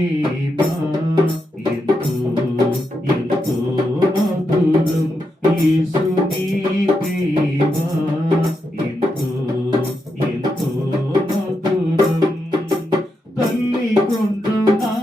ప్రేమ ఎంతో ఎంతో మధురం యేసుని ప్రేమ. ఎంతో ఎంతో మధురం తల్లి కొండునా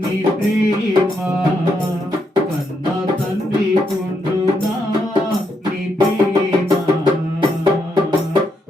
నీ ప్రేమ. కన్న తల్లి కొండునా నీ ప్రేమ.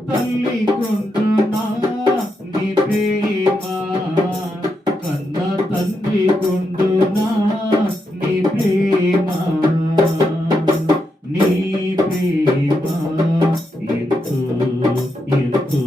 తల్లి గుండునా నీ ప్రేమ నీ ప్రేమ ఎంతో ఎంతో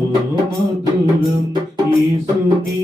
మధురం. యేసు నీ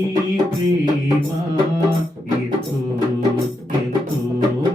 ప్రేమ ఎంతో ఎంతో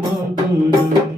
మధురం.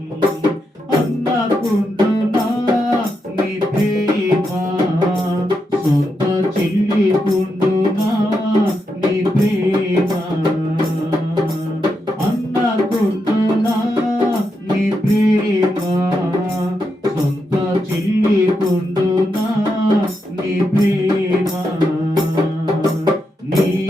అన్నకుండునా? నీ ప్రేమ సొంత చెల్లి గుండునా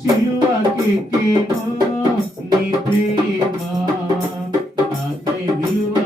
సిలువకి నీ ప్రేమ. నా విలువ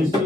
issues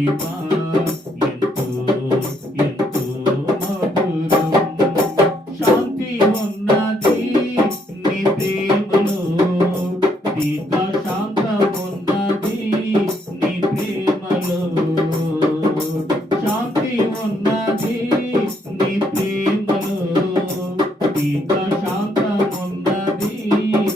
Shiva.